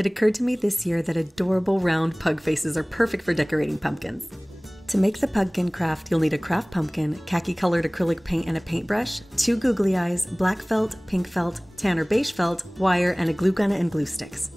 it occurred to me this year that adorable round pug faces are perfect for decorating pumpkins. To make the pumpkin craft, you'll need a craft pumpkin, khaki colored acrylic paint and a paintbrush, two googly eyes, black felt, pink felt, tan or beige felt, wire, and a glue gun and glue sticks.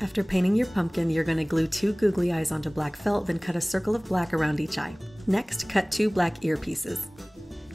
After painting your pumpkin, you're going to glue two googly eyes onto black felt, then cut a circle of black around each eye. Next, cut two black ear pieces.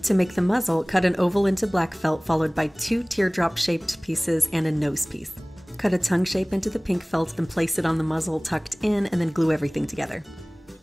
To make the muzzle, cut an oval into black felt followed by two teardrop shaped pieces and a nose piece. Cut a tongue shape into the pink felt, then place it on the muzzle tucked in, and then glue everything together.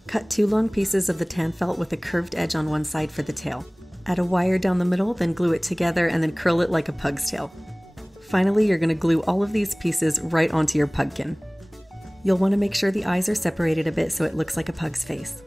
Cut two long pieces of the tan felt with a curved edge on one side for the tail. Add a wire down the middle, then glue it together, and then curl it like a pug's tail. Finally, you're going to glue all of these pieces right onto your pugkin. You'll want to make sure the eyes are separated a bit so it looks like a pug's face.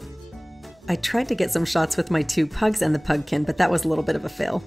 I tried to get some shots with my two pugs and the pugkin, but that was a little bit of a fail.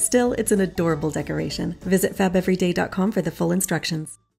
Still, it's an adorable decoration. Visit fabeveryday.com for the full instructions.